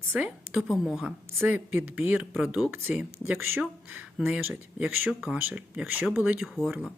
Це допомога, це підбір продукції, якщо нежить, якщо кашель, якщо болить горло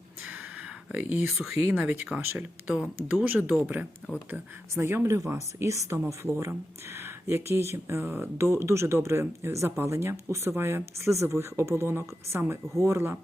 і сухий навіть кашель, то дуже добре от, знайомлю вас із стомофлором, який е, дуже добре запалення усуває слизових оболонок, саме горла.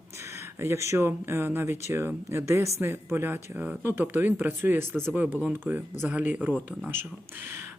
Якщо е, навіть е, десни болять, ну тобто він працює з слизовою оболонкою взагалі роту нашого.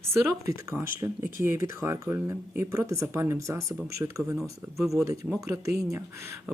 Сироп від кашлю, який є відхаркувальним і протизапальним засобом, швидко виводить мокротиння,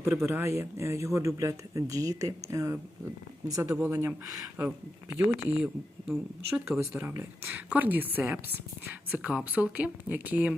прибирає. Його люблять діти з задоволенням п'ють і ну, швидко виздоравлюють. Кордісепс це капсулки, які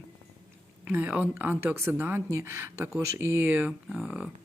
е, антиоксидантні, також і е,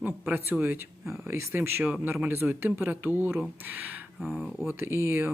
ну, працюють е, із тим, що нормалізують температуру. От і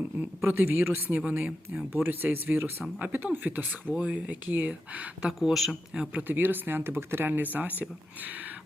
противірусні вони борються із вірусом. А пітон фітосхвою, які також противірусний антибактеріальний засіб.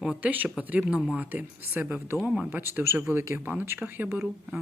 От те, що потрібно мати в себе вдома. Бачите, вже в великих баночках я беру, е,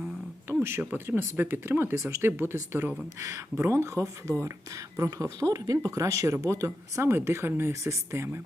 тому що потрібно себе підтримати і завжди бути здоровим. Бронхофлор. Бронхофлор він покращує роботу саме дихальної системи,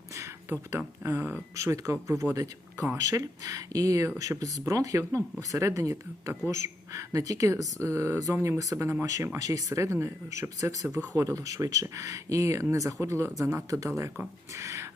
тобто е, швидко виводить кашель, і щоб з бронхів, ну всередині також не тільки з- е, ми себе намащуємо, а ще й зсередини, щоб це все виходило швидше і не заходило занадто далеко.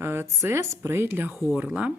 Е, Це спрей для горла,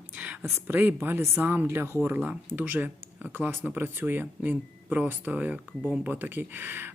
спрей бальзам для горла. Дуже класно працює. Він просто як бомба такий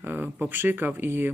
е, попшикав, і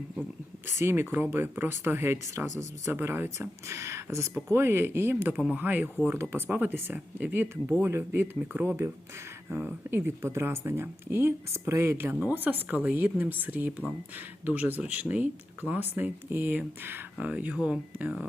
всі мікроби просто геть зразу забираються, заспокоює і допомагає горлу позбавитися від болю, від мікробів е, і від подразнення. І спрей для носа з калоїдним сріблом. Дуже зручний, класний. І е, його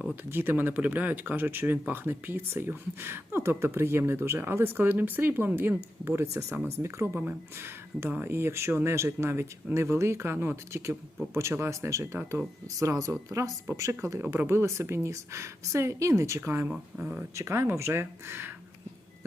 от діти мене полюбляють, кажуть, що він пахне піцею. Ну, тобто приємний дуже. Але з калоїдним сріблом він бореться саме з мікробами. Да. І якщо нежить навіть невелика, ну от тільки почалась нежить, да, то зразу от раз попшикали, обробили собі ніс, все, і не чекаємо. Е, Чекаємо вже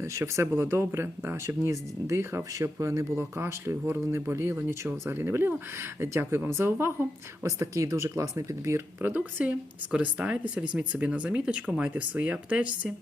щоб все було добре, да, щоб ніс дихав, щоб не було кашлю, горло не боліло, нічого взагалі не боліло. Дякую вам за увагу. Ось такий дуже класний підбір продукції. Скористайтеся, візьміть собі на заміточку, майте в своїй аптечці.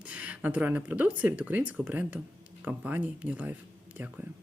Натуральна продукція від українського бренду компанії New Life. Дякую.